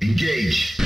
Engage.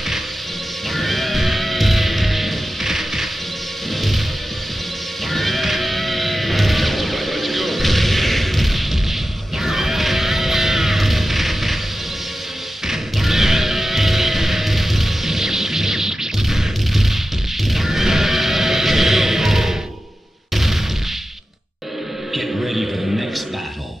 Get ready for the next battle.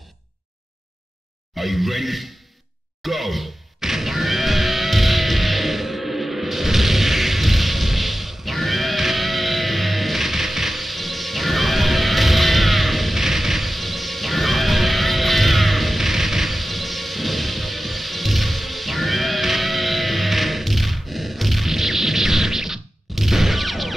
Are you ready? Go!